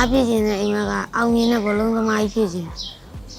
သားဖြစ်ခြင်းနဲ့အိမ်မကအောင်မြင်တဲ့ဘလုံးသမားကြီးဖြစ်ခြင်း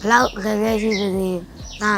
ဘလောက်ခက်ခဲရှိပါစေဒါ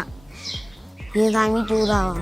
ရင်ဆိုင်ပြီးကြိုးစားပါ။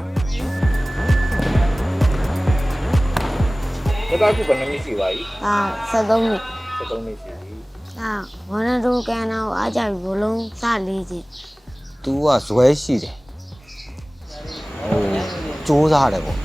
ဒါကခုဘယ်နှစ်နှစ်ရှိပါပြီဒါ73နှစ်။73နှစ်ရှိပြီဒါဝနဒိုကန်နာကိုအားကြပြီးဘလုံးစလေးခြင်းသူကဇွဲရှိတယ်ဟိုစူးစားတယ်ပေါ့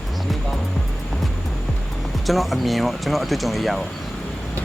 ကျွန်တော်အမြင်ပေါ့ကျွန်တော်အတွေ့အကြုံလေးရပေါ့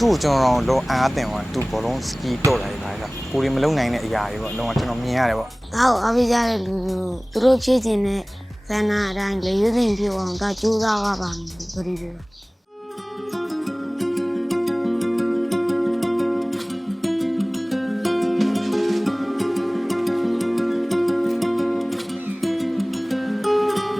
သူ့ကိုကျွန်တော်တော့လောအားတင်သွားသူ့ဘောလုံးစကီတော့လာရပါလားကိုရီမလုံနိုင်တဲ့အရာတွေပေါ့လုံးဝကျွန်တော်မြင်ရတယ်ပေါ့ဒါကိုအားပေးကြတဲ့လူလူသူတို့ဖြစ်ခြင်းနဲ့ဆန္ဒအတိုင်းလေရွေးသိမ်ဖြစ်အောင်ဒါကြိုးစားရပါမယ်ပရိသေအ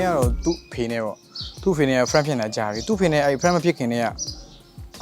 နဲ့ကတော့သူ့ဖေနဲ့ပေါ့သူ့ဖေနဲ့က friend ဖြစ်နေတာကြာပြီသူ့ဖေနဲ့အဲ့ friend မဖြစ်ခင်တည်းက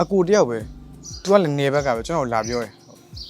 အကူတယောက်ပဲသူကလည်းနေဘက်ကပဲကျွန်တော်လာပြောတယ်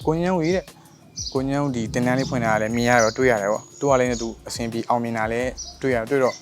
ကိုညံဝီတဲ့ကိုညံဒီတင်တန်းလေးဖွင့်တာလည်းမြင်ရတော့တွေ့ရတယ်ပေါ့သူကလည်းနဲ့သူအဆင်ပြေအောင်မြင်တာလည်းတွေ့ရတွေ့တော့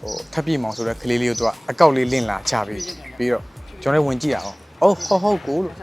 ဟိုထပ်ပြမောင်ဆိုတဲ့ကလေးလေးကိုသူကအကောက်လေးလင့်လာချပြီးပြီးတော့ကျွန်တော်လည်းဝင်ကြည့်တာပေါ့အော်ဟုတ်ဟုတ်ကိုလို့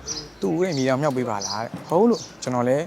သူ့ရဲ့မိအောင်မြောက်ပေးပါလားတဲ့ဟုတ်လို့ကျွန်တော်လည်း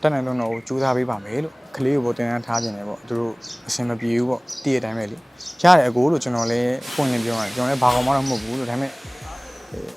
တက်နိုင်တော့တော့ကြိုးစားပေးပါမယ်လို့ ကလေးကိုပေါ်တင်တန်းထားခြင်းတယ်ပေါ့သူတို့အဆင်မပြေဘူးပေါ့တည့်ရတိုင်းပဲလေရတယ်အကိုလို့ကျွန်တော်လည်းဖွင့်လင်းပြောရတယ်ကျွန်တော်လည်းဘာကောင်မှတော့မဟုတ်ဘူးလို့ဒါပေမဲ့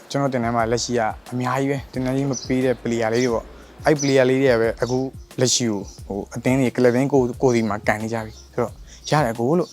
ကျွန်တော်တင်တန်းမှာလက်ရှိကအများကြီးပဲတင်တန်းကြီးမပေးတဲ့ player လေးတွေပေါ့အဲ့ player လေးတွေကပဲအခုလက်ရှိကိုဟိုအတင်းကြီး club င်းကိုကိုဒီမှာကန်နေကြပြီဆိုတော့ရတယ်ကိုလို့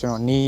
ကျွန်တော်နေ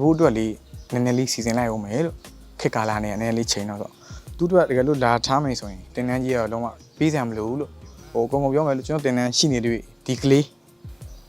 ဖို့အတွက်လေးနည်းနည်းလေးစီစဉ်လိုက်အောင်မယ်လို့ခက်ကာလာနဲ့နည်းနည်းလေးချိန်တော့ဆိုသူတို့ကတကယ်လို့လာထားမယ်ဆိုရင်တင်တန်းကြီးကတော့လုံးဝပေးစရာမလိုဘူးလို့ဟိုကုံကုံပြောမယ်လို့ကျွန်တော်တင်တန်းရှိနေတွေ့ဒီကလေး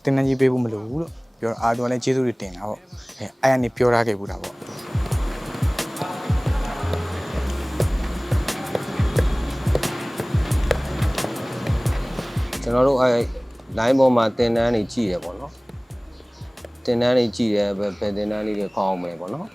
တင်တန်းကြီးပေးဖို့မလိုဘူးလို့ပြောတော့အာသူကလည်းကျေးဇူးတွေတင်တာပေါ့အဲအဲ့ကနေပြောထားခဲ့ဘူးတာပေါ့ကျွန်တော်တို့အဲ line ပေါ်မှာတင်တန်းနေကြည့်ရပေါ့နော်တင်တန်းနေကြည့်တယ်ဘယ်ဘယ်တင်တန်းလေးတွေခေါင်းအောင်မယ်ပေါ့နော်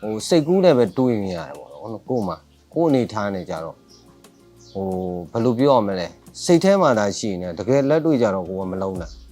ဟိုစိတ်ကူးလည်းပဲတွေးနေရတယ်ပေါ့နော်ကို့မှာကို့အနေထားနေကြတော့ဟိုဘယ်လိုပြောရမလဲစိတ်ထဲမှာသာရှိနေတကယ်လက်တွေ့ကြတော့ကိုကမလုံးနိုင်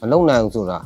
မလုံးနိုင်ဘူးဆိုတာ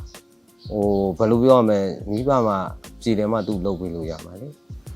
ဟိုဘယ်လိုပြောရမလဲမိဘမှာပြည်တယ်မှသူ့လုပ်ပေးလို့ရမှာလေ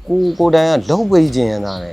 ကိုကိုယ်တိုင်ကလုံးပေးခြင်းရတာလေ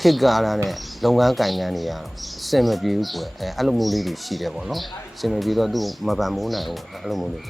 ခစ်ကာလာနဲ့လုပ်ငန်းကင်ငန်းတွေရတော့အဆင်မပြေဘူးကွယ်အဲအဲ့လိုမျိုးလေးတွေရှိတယ်ပေါ့နော်အဆင်မပြေတော့သူ့မပန်မိုးနိုင်ဘူးအဲ့လိုမျိုးလေး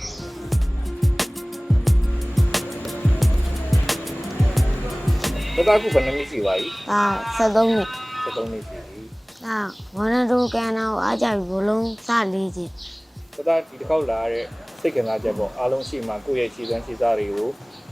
။ဒါကခုဘယ်နှစ်နှစ်ရှိပါပြီဒါ73နှစ်။73နှစ်ရှိပြီ ဒါဝနဒိုကန်နာကိုအားကြပြီးဘလုံးစလေးခြင်း။ ဒါကဒီတစ်ခေါက်လာတဲ့စိတ်ကစားချက်ပေါ့အားလုံးရှိမှကိုယ့်ရဲ့ခြေစွမ်းခြေစားတွေကို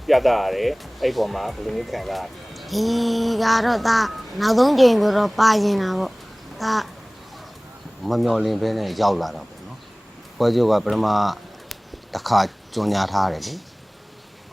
ပြသရတယ်။အဲ့ဒီပေါ်မှာဘယ်လိုမျိုးခံစားရလဲဒီကတော့ဒါနောက်ဆုံးချိန်ဆိုတော့ပါရင်တာပေါ့ဒါမမျော်လင့်ဘဲနဲ့ရောက်လာတာပေါ့နော်ပွဲကြိုကပထမတစ်ခါကြွညာထားတယ်လေ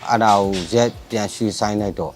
အဲ့ဒါကိုရက်ပြန်ရွှေ့ဆိုင်လိုက်တော့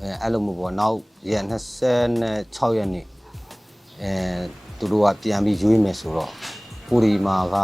အဲအဲ့လိုမျိုးပေါ့နောက်ရက်26ရက်နေ့အဲသူတို့ကပြန်ပြီးရွေးမယ်ဆိုတော့ကိုဒီမာက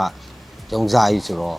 ဂျုံစားကြီးဆိုတော့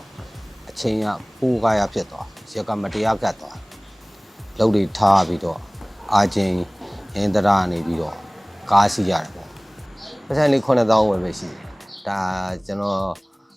အချင်းကပိုးကားရဖြစ်သွားရက်ကမတရားကတ်သွားလုပ်တွေထားပြီးတော့အာချင်းအင်ဒရာနေပြီးတော့ကားစီရတယ်ပေါ့ပတ်စံလေး9000ဝယ်ပဲရှိတယ်ဒါကျွန်တော်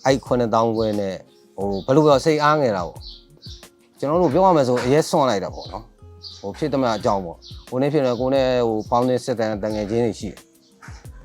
အဲ့9000ဝယ်နဲ့ဟိုဘယ်လိုပြောစိတ်အားငယ်တာပေါ့ကျွန်တော်တို့ပြောရမယ်ဆိုအရေးစွန့်လိုက်တာပေါ့နော်ဟိုဖြစ်သမျှအကြောင်းပေါ့ကိုနေဖြစ်နေကိုနေဟိုပေါင်းတဲ့စစ်တမ်းတငယ်ချင်းတွေရှိတယ်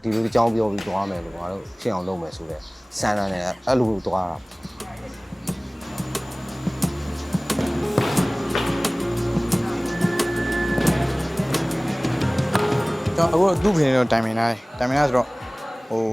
ဒီလိုအကြောင်းပြောပြီးသွားမယ်လို့ငါတို့ဖြစ်အောင်လုပ်မယ်ဆိုတော့ စမ်းတာနဲ့အဲ့လိုသွားတာကျွန်တော်အခုသူ့ဖေနေတော့တိုင်ပင်လာတယ်တိုင်ပင်လာဆိုတော့ဟို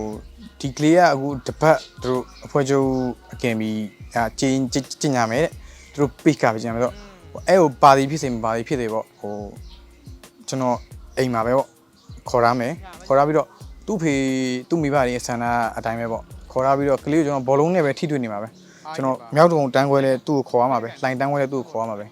ဒီကလေးကအခုတပတ်သူတို့အဖွဲ့ချုပ်အကင်မီအကျင်းကျင်းညာမယ်တဲ့သူတို့ pick ကပဲကျန်မယ်ဆိုတော့အဲ့ဟိုပါတီဖြစ်စေမပါတီဖြစ်စေပေါ့ဟိုကျွန်တော်အိမ်မှာပဲပေါ့ခေါ်ရမယ်ခေါ်ရပြီးတော့သူ့ဖေသူ့မိဘတွေအဆန္ဒအတိုင်းပဲပေါ့ ခေါ်ရပြီးတော့ကလေးကိုကျွန်တော်ဘောလုံးနဲ့ပဲထိတွေ့နေမှာပဲကျွန်တော်မြောက်တုံတန်းခွဲလဲသူ့ကိုခေါ်ရမှာပဲလိုင်တန်းခွဲလဲသူ့ကိုခေါ်ရမှာပဲ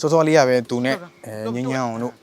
စောစောလေးကပဲသူနဲ့အဲငင်းငန်းအောင်တို့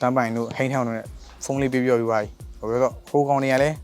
တမ်းပိုင်တို့ဟိန်းထောင်တို့နဲ့ဖုန်းလေးပြပြပြီးသွားပြီဟိုပြောတော့ဟိုကောင်တွေကလည်း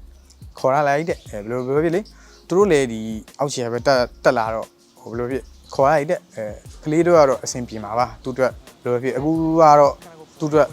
ခေါ်ရလိုက်တဲ့အဲဘယ်လိုပြောဖြစ်လေသူတို့လည်းဒီအောက်ခြေပဲတက်တက်လာတော့ဟိုဘယ်လိုဖြစ်ခေါ်ရလိုက်တဲ့အဲကလေးတို့ကတော့အဆင်ပြေမှာပါသူတို့ဘယ်လိုဖြစ်အခုကတော့သူတို့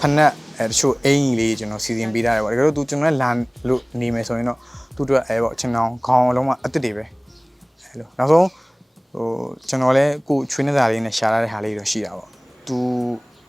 ဖနက်အဲတချို့အင်ကြီးလေးကျွန်တော်စီစဉ်ပေးထားတယ်ပေါ့တကယ်လို့သူကျွန်တော်လာလို့နေမယ်ဆိုရင်တော့ သူ့အတွက်အဲပေါ့ချင်းအောင်ခေါင်းလုံးဝအစ်စ်တွေပဲအဲလိုနောက်ဆုံးဟိုကျွန်တော်လည်းကိုယ်ချွေးနေသားလေးနဲ့ရှာရတဲ့ဟာလေးတော့ရှိတာပေါ့သူ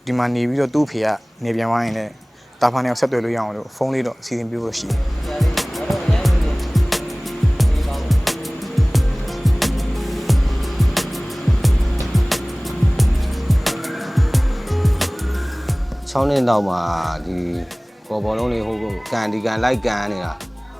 ဒီမှာနေပြီးတော့သူ့အဖေကနေပြန်သွားရင်လည်းတာဖာနဲ့ဆက်သွယ်လို့ရအောင်လို့ဖုန်းလေးတော့အစီအစဉ်ပြုလို့ရှိတယ်6နှစ်နောက်မှာဒီပေါ်ဘောလုံးလေးဟိုကိုကန်ဒီကန်လိုက်ကန်နေတာ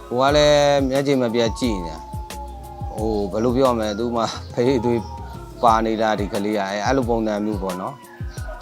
ဟိုကလည်းမျက်ခြေမပြတ်ကြည့်နေတာဟိုဘယ်လိုပြောမလဲသူမှဖေးသွေးပါနေတာဒီကလေးကအဲအဲ့လိုပုံစံမျိုးပေါ့နော်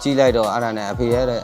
ကြည့်လိုက်တော့အဲ့ဒါနဲ့အဖေရဲ့တဲ့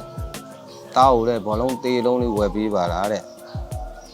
တားဟိုတဲ့ဘောလုံးတေးလုံးလေးဝယ်ပေးပါလားတဲ့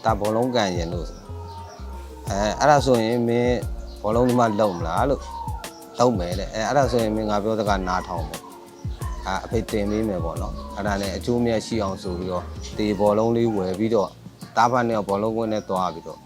ဒါဘောလုံးကန်ရင်လို့အဲအဲ့ဒါဆိုရင်မင်းဘောလုံးဒီမှာလုံမလားလို့လုံမယ်တဲ့အဲအဲ့ဒါဆိုရင်မင်းငါပြောစကားနားထောင်ပေါ့အာအဖေတင်ပေးမယ်ပေါ့နော်အဲ့ဒါနဲ့အကျိုးမြတ်ရှိအောင်ဆိုပြီးတော့ဒီဘောလုံးလေးဝယ်ပြီးတော့ တားဖတ်နဲ့ဘောလုံးကွင်းနဲ့တွားပြီးတော့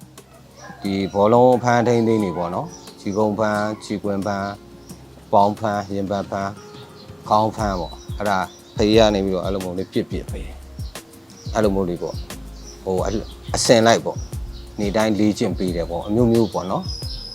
ဒီဘောလုံးဖန်းထိန်သိန်းနေပေါ့နော်ခြီကုံဖန်းခြီကွင်းဖန်းပေါင်းဖန်းရင်ပန်းဖန်းခေါင်းဖန်းပေါ့အဲ့ဒါဖေးရနေပြီးတော့အဲ့လိုမျိုးလေးပြစ်ပြစ်ပဲအဲ့လိုမျိုးလေးပေါ့ဟိုအအစင်လိုက်ပေါ့နေတိုင်းလေးကျင့်ပေးတယ်ပေါ့အမျိုးမျိုးပေါ့နော်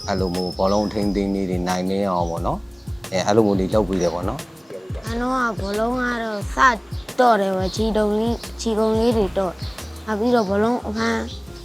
အဲ့လိုမျိုးဘောလုံးထိန်သိန်းလေးတွေနိုင်နေအောင်ပေါ့နော်အဲအဲ့လိုမျိုးလေးလုပ်ပေးတယ်ပေါ့နော်အတော့ကဘလုံးကတော့စတော့တယ်ပဲခြီတုံလေးခြီကုံလေးတွေတော့ နောက်ပြီးတော့ဘလုံးအဖမ်း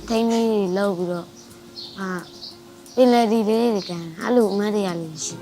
ထိန်းလေးတွေလောက်ပြီးတော့အာပင်လယ်ဒီလေးတွေကန်အဲ့လိုအမတ်တရားလေးရှိ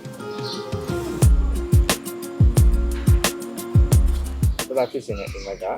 သဒဖြစ်ရှင်တဲ့အိမ်မက်ကဒါ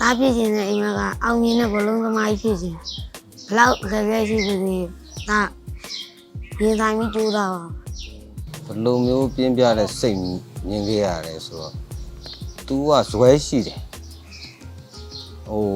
ဒါဖြစ်ခြင်းတဲ့အိမ်မကအောင်မြင်တဲ့ဘလုံးသမားကြီးဖြစ်ခြင်းဘလောက်ခက်ခဲရှိပါစေဒါရင်ဆိုင်ပြီးကြိုးစားပါဘယ်လိုမျိုးပြင်းပြတဲ့စိတ်မြင်ခဲ့ရတယ်ဆိုတော့ तू ကဇွဲရှိတယ်ဟို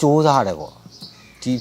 စူးစမ်းရတယ်ပေါ့ဒီ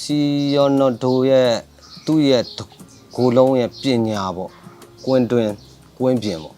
စီယောနော်ဒိုရဲ့သူ့ရဲ့ဂိုလုံးရဲ့ပညာပေါ့ကွင်းတွင်ကွင်းပြင်ပေါ့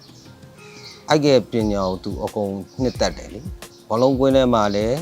အဲ့ကပညာကိုသူအကုန်နှစ်သက်တယ်လေဘောလုံးကွင်းထဲမှာလည်း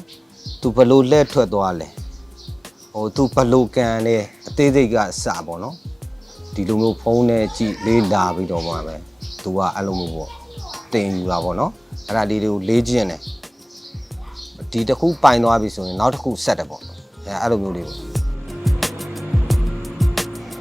သူဘလို့လက်ထွက်သွားလဲဟိုသူဘလို့ကန်လဲအသေးစိတ်ကစပေါ့နော်ဒီလိုမျိုးဖုန်းနဲ့ကြည့်လေးလာပြီးတော့မှပဲသူကအဲ့လိုမျိုးပေါ့တင်ယူတာပေါ့နော်အဲ့ဒါလေးတွေကိုလေးကျင့်တယ် ဒီတစ်ခုပိုင်သွားပြီဆိုရင်နောက်တစ်ခုဆက်တယ်ပေါ့အဲအဲ့လိုမျိုးလေးပေါ့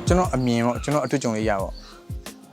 ကျွန်တော်အမြင်ပေါ့ကျွန်တော်အတွေ့အကြုံလေးရပေါ့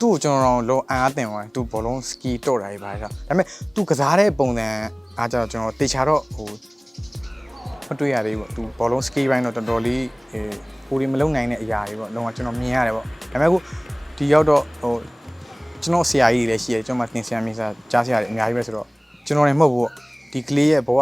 သူ့ကိုကျွန်တော်တော့လောအန်အားတင်သွားတယ်သူဘောလုံးစကီတော့တာကြီးပါလားဒါပေမဲ့သူကစားတဲ့ပုံစံအားကြတော့ကျွန်တော်တေချာတော့ဟိုမတွေ့ရသေးဘူးပေါ့သူဘောလုံးစကီပိုင်းတော့တော်တော်လေးအဲကိုရီမလုံနိုင်တဲ့အရာတွေပေါ့လုံးဝကျွန်တော်မြင်ရတယ်ပေါ့ဒါပေမဲ့အခုဒီရောက်တော့ဟိုကျွန်တော်ဆရာကြီးတွေလည်းရှိတယ်ကျွန်တော်မှတင်ဆရာမင်းစားကြားဆရာတွေအများကြီးပဲဆိုတော့ကျွန်တော်လည်းမဟုတ်ဘူးပေါ့ဒီကလေးရဲ့ဘဝ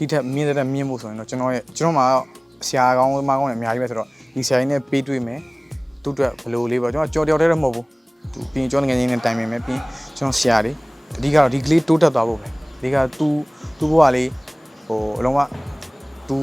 ဒီထက်မြင့်တဲ့မြင့်ဖို့ဆိုရင်တော့ကျွန်တော်ရဲ့ကျွန်တော်မှာဆရာကောင်းမကောင်းလည်းအများကြီးပဲဆိုတော့ဒီဆရာကြီးနဲ့ပေးတွေ့မယ်သူ့အတွက်ဘယ်လိုလေးပေါ့ကျွန်တော်ကြော်တယောက်တည်းတော့မဟုတ်ဘူးသူပြီးရင်ကျွန်တော်ငယ်ငယ်နဲ့တိုင်ပင်မယ်ပြီးရင်ကျွန်တော်ဆရာလေးအဓိကတော့ဒီကလေးတိုးတက်သွားဖို့ပဲအဓိကသူသူ့ဘဝလေးဟိုအလုံးဝသူ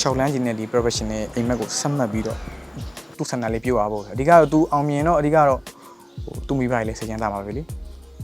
ရှောက်လန်းခြင်းနဲ့ဒီ professional အိမ်မက်ကိုဆက်မှတ်ပြီးတော့သူ့ဆန္ဒလေးပြုတ်သွားဖို့ပဲအဓိကတော့သူအောင်မြင်တော့အဓိကတော့ဟိုသူမိဘလေးစိတ်ချမ်းသာပါပဲလေ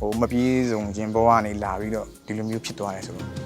ဟိုမပြေစုံခြင်းဘဝကနေလာပြီးတော့ဒီလိုမျိုးဖြစ်သွားတယ်ဆိုတော့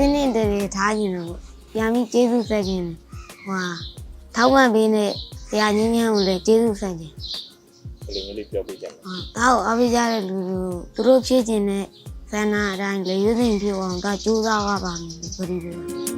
တင်းတင်းတည်းထားခြင်းလို့ပြန်ပြီးကျေးဇူးဆက်ခြင်းဟွာထောက်ပံ့ပေးတဲ့ဆရာကြီးများကိုလည်းကျေးဇူးဆက်ခြင်းဘယ်လိုမျိုးလေးပြောပြကြမလဲဟာတောက်အပိကြတဲ့လူလူသူတို့ဖြစ်ခြင်းနဲ့ဆန္ဒအတိုင်းလေရွေးသိမ့်ဖြစ်အောင်ဒါကြိုးစားရပါမယ်လို့ပြောပြီးပြော